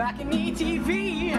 TV.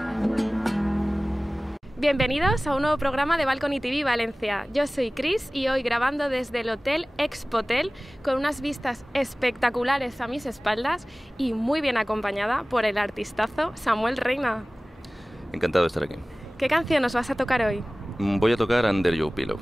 Bienvenidos a un nuevo programa de Balcony TV Valencia. Yo soy Chris y hoy grabando desde el Hotel Expotel con unas vistas espectaculares a mis espaldas y muy bien acompañada por el artistazo Samuel Reina. Encantado de estar aquí. ¿Qué canción nos vas a tocar hoy? Mm, Voy a tocar Under Your Pillow.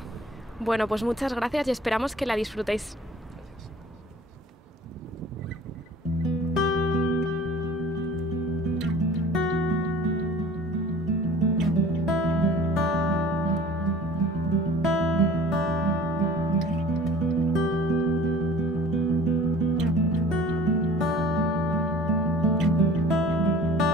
Bueno, pues muchas gracias y esperamos que la disfrutéis.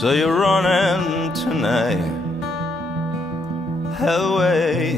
So you're running tonight away.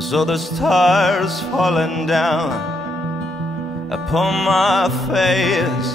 So the stars falling down upon my face.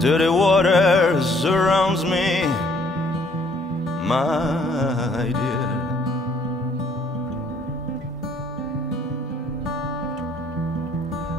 Dirty water surrounds me, my dear.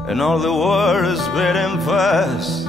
And all the world is beating fast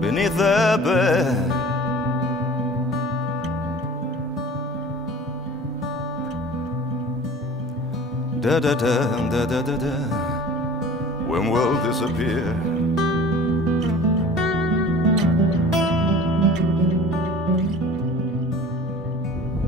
beneath the bed. Da da da da da da da. When will disappear?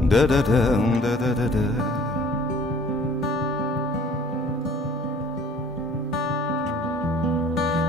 Da da da da da da da.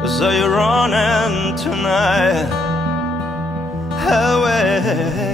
So you're running tonight away.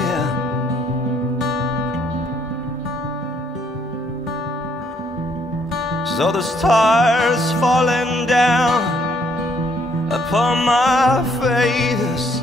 So the stars falling down upon my face.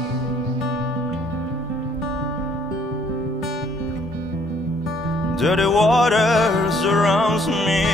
Dirty water surrounds me,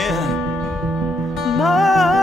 my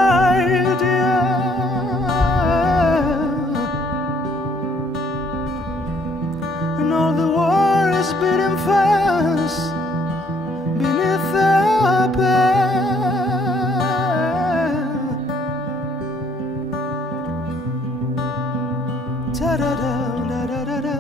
Da da da da da da da.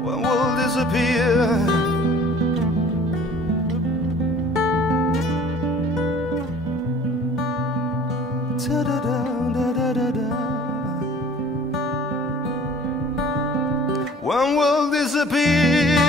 When will disappear? When will disappear?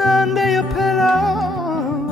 Under your pillow,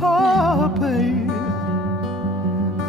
oh, baby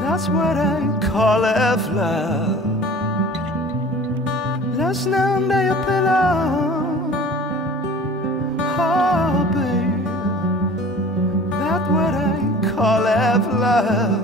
That's what I call it love That's 난 내 옆에 나와 oh, baby That's what I call it love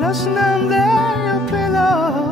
That's 난 내 옆에 나와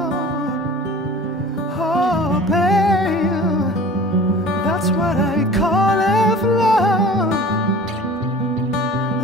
what I call a love.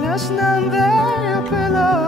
less than there pillow.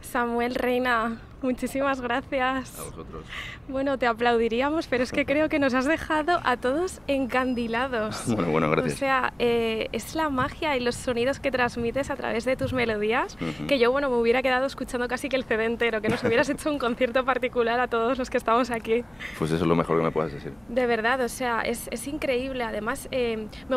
Samuel Reina Muchísimas gracias. A vosotros. Bueno, te aplaudiríamos, pero es que creo que nos has dejado a todos encandilados. Bueno, bueno, gracias. O sea, eh, es la magia y los sonidos que transmites a través de tus melodías Ujú. que yo, bueno, me hubiera quedado escuchando casi que el CD entero, que nos hubieras hecho un concierto particular a todos los que estamos aquí. Pues eso es lo mejor que me puedas decir. De verdad, o sea, es, es increíble. Además, eh, me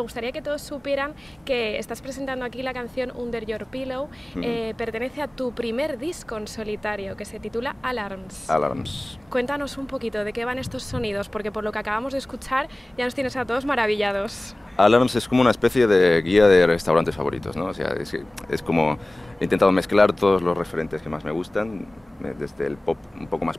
gustaría que todos supieran que estás presentando aquí la canción Under Your Pillow. Ujú. eh, pertenece a tu primer disco en solitario, que se titula Alarms. Alarms. Cuéntanos un poquito de qué van estos sonidos, porque por lo que acabamos de escuchar ya nos tienes a todos maravillados. Alarms es como una especie de guía de restaurantes favoritos, ¿no? O sea, es, es como he intentado mezclar todos los referentes que más me gustan, eh, desde el pop un poco más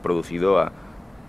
producido a,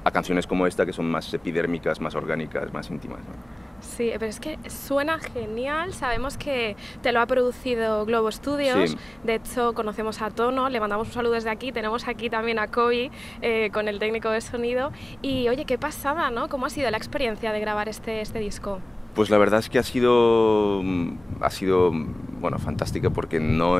a canciones como esta que son más epidérmicas, más orgánicas, más íntimas. ¿no? Sí, pero es que suena genial. Sabemos que te lo ha producido Globo Studios. Sí. De hecho, conocemos a Tono, le mandamos un saludo desde aquí. Tenemos aquí también a Kobe eh, con el técnico de sonido. Y oye, qué pasada, ¿no? ¿Cómo ha sido la experiencia de grabar este, este disco? Pues la verdad es que ha sido, mm, ha sido mm, bueno, fantástica porque no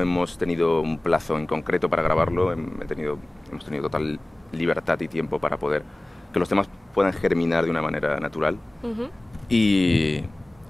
hemos tenido un plazo en concreto para grabarlo, he tenido, hemos tenido total libertad y tiempo para poder que los temas puedan germinar de una manera natural. Ujú. Y,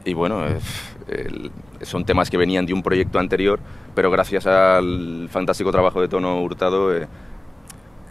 y bueno, eh, el- son temas que venían de un proyecto anterior, pero gracias al fantástico trabajo de Tono Hurtado eh,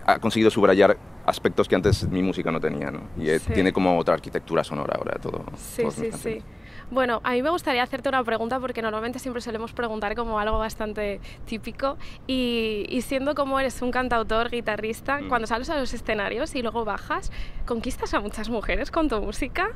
ha conseguido subrayar aspectos que antes mi música no tenía, ¿no? Y eh, Sí. tiene como otra arquitectura sonora ahora todo. Sí, sí, sí. Bueno, a mí me gustaría hacerte una pregunta porque normalmente siempre solemos preguntar como algo bastante típico y, y siendo como eres un cantautor, guitarrista, Mm. cuando sales a los escenarios y luego bajas, ¿conquistas a muchas mujeres con tu música?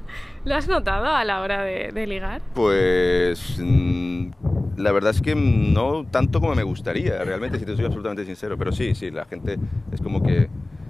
¿Lo has notado a la hora de, de ligar? Pues mm, la verdad es que no tanto como me gustaría, realmente, si te soy absolutamente sincero, pero sí, sí, la gente es como que de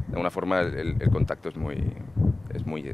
alguna forma el, el contacto es muy, es muy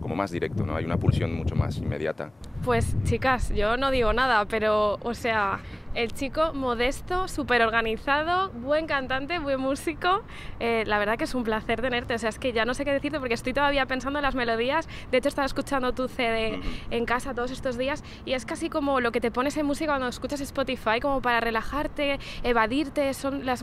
como más directo, ¿no? Hay una pulsión mucho más inmediata. Pues chicas, yo no digo nada, pero o sea, el chico modesto, súper organizado, buen cantante, buen músico, eh, la verdad que es un placer tenerte, o sea, es que ya no sé qué decirte porque estoy todavía pensando en las melodías, de hecho estaba escuchando tu CD en casa todos estos días y es casi como lo que te pones en música cuando escuchas Spotify, como para relajarte, evadirte, son las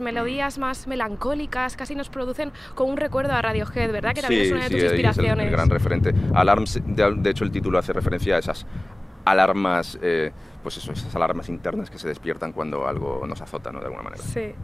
melodías más melancólicas, casi nos producen como un recuerdo a Radiohead, ¿verdad? Que también es una de tus ahí es el- inspiraciones. el, gran referente. Alarms, de, de hecho el título hace referencia a esas alarmas, eh, pues eso, esas alarmas internas que se despiertan cuando algo nos azota, ¿no? De alguna manera. Sí.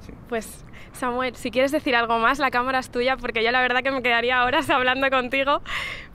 Sí. Pues Samuel, si quieres decir algo más, la cámara es tuya porque yo la verdad que me quedaría horas hablando contigo,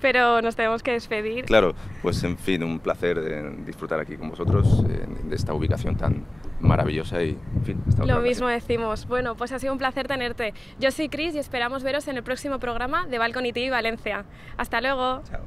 pero nos tenemos que despedir. Claro, pues en fin, un placer eh, disfrutar aquí con vosotros eh, de esta ubicación tan maravillosa y, en fin, Lo mismo decimos. Bueno, pues ha sido un placer tenerte. Yo soy Cris y esperamos veros en el próximo programa de Balcony TV Valencia. Hasta luego. Chao.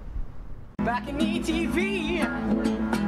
Back in ETV.